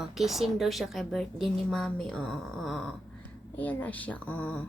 Oh, kissing daw siya kay birthday ni mami. Oh, oh. Ayan na siya. Oh.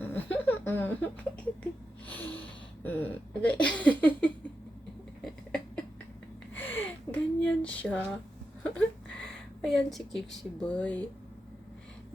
Ganyan siya. Ayan si Kixie Boy.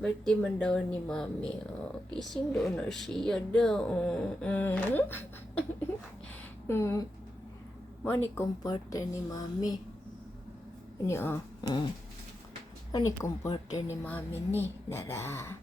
Birthday man daw ni mami. Oh, kissing daw na siya daw. Oh, mm. mm. Mo ni comforter ni mami. Ni oh. Mm. Ano ni comforter ni mami ni? Nara.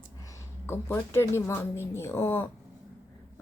Comforter ni mami ni oh.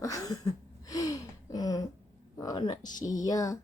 mm. Oh, na siya.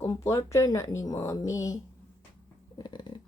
Comforter na ni mami.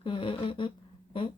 Mm, mm, mm,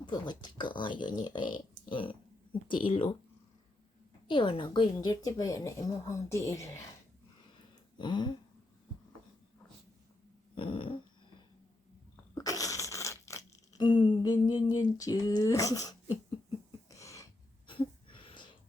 mm, ka ayo ni eh. Mm. Tiilo. Iyo na, goy. Dirty ba yan na imuhang tiil? Mm. Mm. Ganyan yan siya.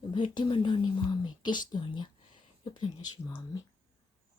Birthday man daw ni mami. Kiss daw niya. Reply na si mami.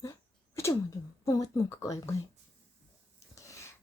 Ha? Ito mo daw. Pungat mo kakaagay.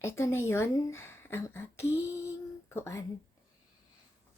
Ito na yon ang aking kuan.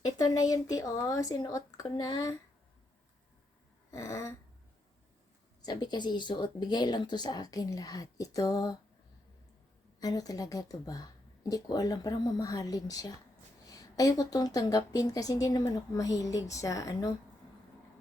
Ito na yun, ti. Oh, sinuot ko na. Ah. Sabi kasi isuot, bigay lang to sa akin lahat. Ito, ano talaga to ba? Hindi ko alam, parang mamahalin siya. Ayoko tong tanggapin kasi hindi naman ako mahilig sa ano,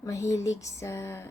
mahilig sa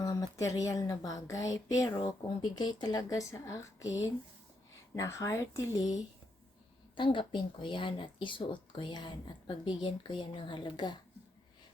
mga material na bagay. Pero kung bigay talaga sa akin na heartily, tanggapin ko yan at isuot ko yan at pagbigyan ko yan ng halaga.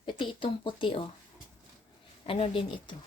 Pati itong puti oh. Ano din ito?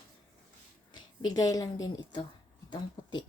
Bigay lang din ito. Itong puti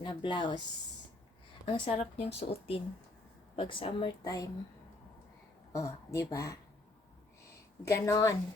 na blouse. Ang sarap niyang suotin pag summertime. Oh, di ba? Ganon.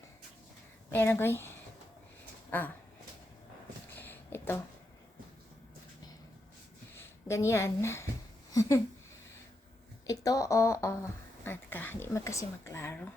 Meron ko. Ah. Ito. Ganyan. Ito, oo. Oh, oh. At ka, hindi kasi maklaro.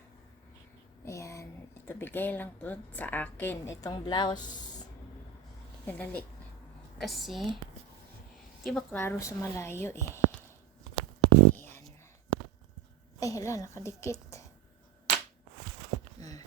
Ayan. Ito, bigay lang to sa akin. Itong blouse. Nadali. Kasi, di ba klaro sa malayo eh. Ayan. Eh, hala, nakadikit. Hmm.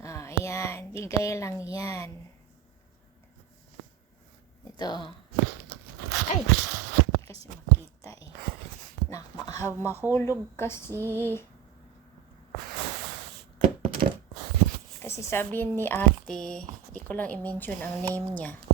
Ah, ayan. Bigay lang yan. Ito. Ay! Kasi makita eh. Na, ma- mahulog kasi. Kasi sabi ni ate, hindi ko lang i-mention ang name niya.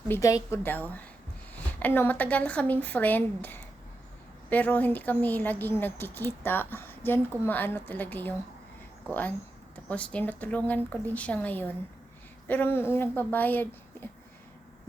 Bigay ko daw. Ano, matagal na kaming friend. Pero hindi kami laging nagkikita. Diyan ko maano talaga yung kuan. Tapos tinutulungan ko din siya ngayon. Pero nagbabayad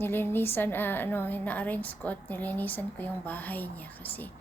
nilinisan ah, ano na-arrange ko at nilinisan ko yung bahay niya kasi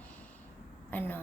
ano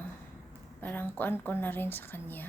parang kuan ko na rin sa kanya.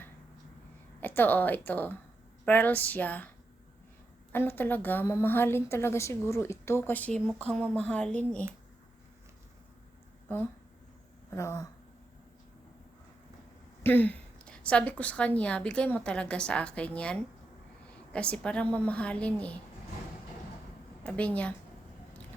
Ito oh, ito. Pearls siya. Ano talaga, mamahalin talaga siguro ito kasi mukhang mamahalin eh. Oh. Pero, sabi ko sa kanya, bigay mo talaga sa akin yan. Kasi parang mamahalin eh. Sabi niya,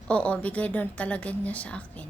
oo, bigay doon talaga niya sa akin.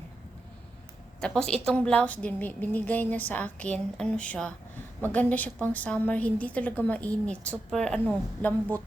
Tapos itong blouse din, bi- binigay niya sa akin, ano siya, maganda siya pang summer, hindi talaga mainit, super ano, lambot.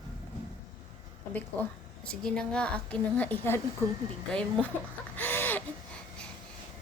Sabi ko, sige na nga, akin na nga iyan kung bigay mo.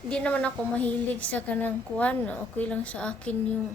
Hindi naman ako mahilig sa kanang kuwan. Okay lang sa akin yung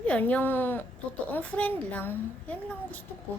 yun, yung totoong friend lang. Yan lang gusto ko.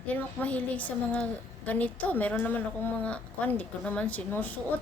Hindi naman ako mahilig sa mga ganito. Meron naman akong mga kuwan, hindi ko naman sinusuot.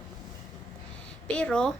Pero,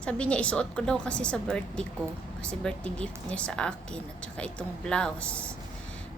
sabi niya, isuot ko daw kasi sa birthday ko. Kasi birthday gift niya sa akin. At saka itong blouse.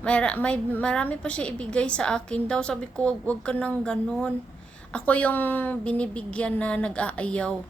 May, may, marami pa siya ibigay sa akin daw. Sabi ko, wag, wag ka nang ganun. Ako yung binibigyan na nag-aayaw.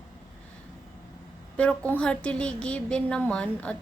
Pero kung heartily given naman at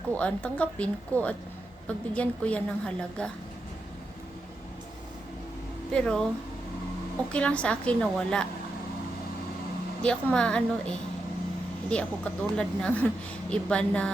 kuan, tanggapin ko at pagbigyan ko yan ng halaga. Pero, okay lang sa akin na wala. Hindi ako maano eh. Hindi ako katulad ng iba na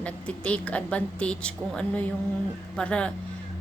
nagtitake advantage kung ano yung para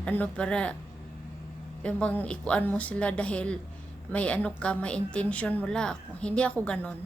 ano para yung bang ikuan mo sila dahil may ano ka, may intention wala ako. Hindi ako ganon.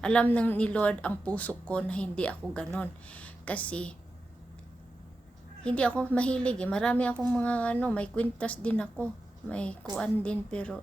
Alam ng ni Lord ang puso ko na hindi ako ganon. Kasi, hindi ako mahilig eh. Marami akong mga ano, may kwintas din ako. May kuan din pero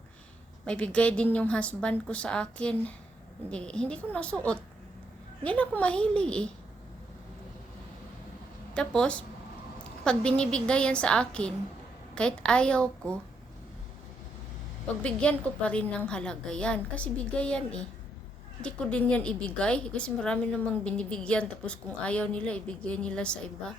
may bigay din yung husband ko sa akin. Hindi, hindi ko nasuot. Hindi na ako mahilig eh. Tapos, pag binibigay yan sa akin, kahit ayaw ko, pagbigyan ko pa rin ng halaga yan. Kasi bigay yan eh. Hindi ko din yan ibigay. Kasi marami namang binibigyan. Tapos kung ayaw nila, ibigay nila sa iba.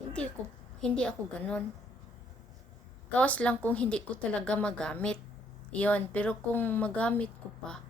Hindi ko, hindi ako ganon. Kawas lang kung hindi ko talaga magamit. Yon Pero kung magamit ko pa,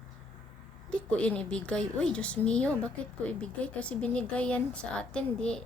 hindi ko inibigay. Uy, Diyos mio, bakit ko ibigay? Kasi binigay yan sa atin, di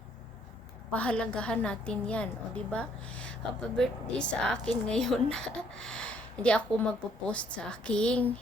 pahalagahan natin yan. O, di ba? Happy birthday sa akin ngayon. Hindi ako magpo-post sa aking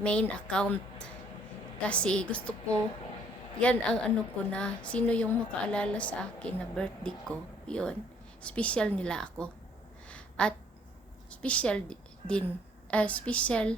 main account. Kasi gusto ko, yan ang ano ko na, sino yung makaalala sa akin na birthday ko. Yun. Special nila ako. At special di- din, ah, special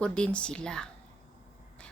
ko din sila.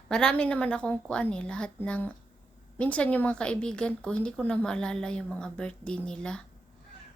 Marami naman akong kuan eh, lahat ng minsan yung mga kaibigan ko, hindi ko na maalala yung mga birthday nila.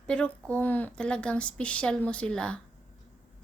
Pero kung talagang special mo sila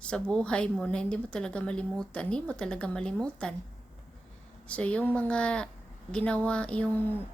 sa buhay mo na hindi mo talaga malimutan, hindi mo talaga malimutan. So, yung mga ginawa, yung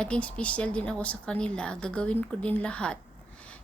naging special din ako sa kanila, gagawin ko din lahat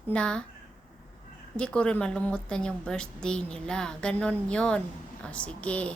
na hindi ko rin malumutan yung birthday nila. Ganon yon. O, sige.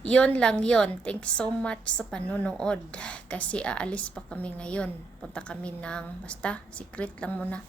Yon lang yon. Thank you so much sa panonood. Kasi aalis pa kami ngayon. Punta kami ng, basta, secret lang muna.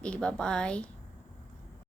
Okay, bye-bye.